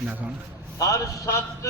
ਕਿੰਨਾ ਸੋਹਣਾ? ਹਰ ਸਤ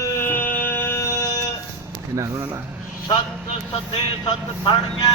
ਕਿੰਨਾ ਸੋਹਣਾ ਲਾ। ਸਤ ਸਤੇ ਸਤ ਫਣੀਐ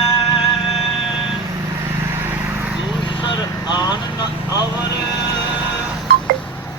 ਦੂਸਰ ਆਨੰਦ ਅਵਰ।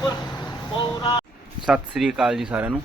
ਪੁਰ ਪੌਰਾ। ਸਤਿ ਸ੍ਰੀ ਅਕਾਲ ਜੀ ਸਾਰਿਆਂ ਨੂੰ।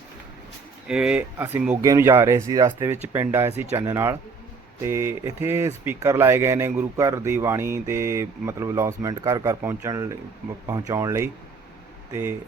ਇਹ ਅਸੀਂ ਮੋਗੇ ਨੂੰ ਜਾ ਰਹੇ ਸੀ ਰਸਤੇ ਵਿੱਚ ਪਿੰਡ ਆਏ ਸੀ ਚੰਨ ਨਾਲ। ਤੇ ਇੱਥੇ ਸਪੀਕਰ ਲਾਏ ਗਏ ਨੇ ਗੁਰੂ ਘਰ ਦੀ ਬਾਣੀ ਤੇ ਮਤਲਬ ਅਨਾਉਂਸਮੈਂਟ ਘਰ ਘਰ ਪਹੁੰਚਣ ਲਈ- ਪਹੁੰਚਾਉਣ ਲਈ। ਤੇ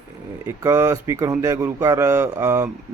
ਇੱਕ ਸਪੀਕਰ ਹੁੰਦੇ ਆ ਗੁਰੂ ਘਰ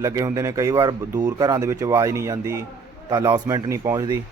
ਲੱਗੇ ਹੁੰਦੇ ਨੇ ਕਈ ਵਾਰ ਦੂਰ ਘਰਾਂ ਦੇ ਵਿੱਚ ਆਵਾਜ਼ ਨਹੀਂ ਜਾਂਦੀ, ਤਾਂ ਅਨਾਉਂਸਮੈਂਟ ਨਹੀਂ ਪਹੁੰਚਦੀ।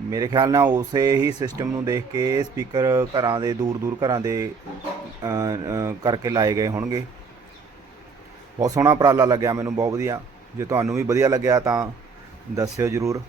ਮੇਰੇ ਖਿਆਲ ਨਾਲ ਉਸੇ ਹੀ ਸਿਸਟਮ ਨੂੰ ਦੇਖ ਕੇ ਸਪੀਕਰ ਘਰਾਂ ਦੇ ਦੂਰ ਦੂਰ ਘਰਾਂ ਦੇ ਕਰਕੇ ਲਾਏ ਗਏ ਹੋਣਗੇ। ਬਹੁਤ ਸੋਹਣਾ ਉਪਰਾਲਾ ਲੱਗਿਆ ਮੈਨੂੰ, ਬਹੁਤ ਵਧੀਆ। ਜੇ ਤੁਹਾਨੂੰ ਵੀ ਵਧੀਆ ਲੱਗਿਆ ਤਾਂ ਦੱਸਿਓ ਜਰੂਰ।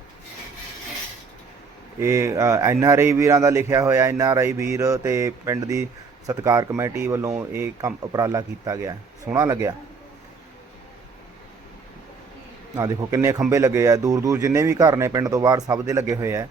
ਇਹ ਐਨ ਆਰ ਆਈ ਵੀਰਾਂ ਦਾ ਲਿਖਿਆ ਹੋਇਆ, ਐਨ ਆਰ ਆਈ ਵੀਰ ਤੇ ਪਿੰਡ ਦੀ ਸਤਕਾਰ ਕਮੇਟੀ ਵੱਲੋਂ ਇਹ ਕੰਮ ਉਪਰਾਲਾ ਕੀਤਾ ਗਿਆ। ਸੋਹਣਾ ਲੱਗਿਆ। ਆ ਦੇਖੋ ਕਿੰਨੇ ਖੰਬੇ ਲੱਗੇ ਆ। ਦੂਰ ਦੂਰ ਜਿੰਨੇ ਵੀ ਘਰ ਨੇ ਪਿੰਡ ਤੋਂ ਬਾਹਰ ਸਭ ਦੇ ਲੱਗੇ ਹੋਏ ਆ।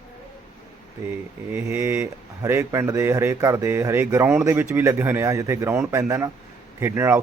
ਤੇ ਇਹ ਹਰੇਕ ਪਿੰਡ ਦੇ, ਹਰੇਕ ਘਰ ਦੇ, ਹਰੇਕ ਗਰਾਊਂਡ ਦੇ ਵਿੱਚ ਵੀ ਲੱਗੇ ਹੋਏ ਨੇ ਆ। ਜਿੱਥੇ ਗਰਾਊਂਡ ਪੈਂਦਾ ਨਾ, ਖੇਡਣ ਵਾਲਾ